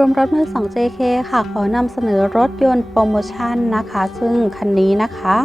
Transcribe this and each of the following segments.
รวมรถมือ2 JK ค่ะ ขอนำเสนอรถยนต์โปรโมชั่นนะคะ ซึ่งคันนี้นะคะ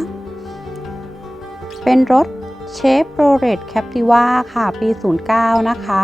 เป็นรถเชฟโรเลตแคปติว่าค่ะ ปี 09 นะคะ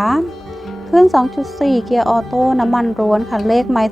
เครื่อง 2.4 เกียร์ออโต้น้ำมันร้วนค่ะ เลขไม่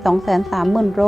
230,000 โล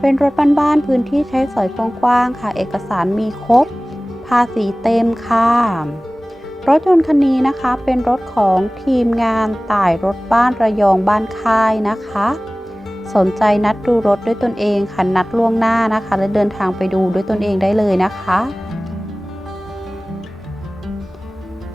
เป็นรถบ้านๆ พื้นที่ใช้สอยกว้างๆ ค่ะ เอกสารมีครบ ภาษีเต็มค่ะรถยนต์คันนี้นะคะเป็นรถของทีมงานต่ายรถบ้านระยองบ้านค่ายนะคะ สนใจนัดดูรถด้วยตนเองค่ะนัดล่วงหน้านะคะ และเดินทางไปดูด้วยตนเองได้เลยนะคะ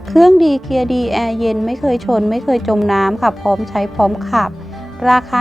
เครื่องดีเกียร์ดีแอร์เย็นไม่เคยชน ไม่เคยจมน้ำค่ะ พร้อมใช้พร้อมขับ ราคา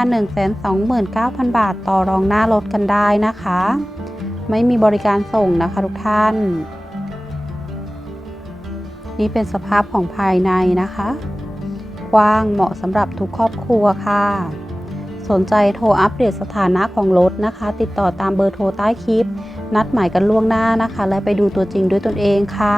129,000 บาท ต่อรองหน้ารถกันได้นะคะ ไม่มีบริการส่งนะคะทุกท่าน นี่เป็นสภาพของภายในนะคะ กว้างเหมาะสำหรับทุกครอบครัวค่ะ สนใจโทรอัปเดตสถานะของรถนะคะ ติดต่อตามเบอร์โทรใต้คลิป นัดหมายกันล่วงหน้านะคะ และไปดูตัวจริงด้วยตนเองค่ะ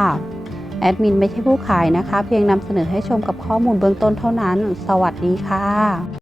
แอดมินไม่ใช่ผู้ขายนะคะ เพียงนำเสนอให้ชมกับข้อมูลเบื้องต้นเท่านั้น สวัสดีค่ะ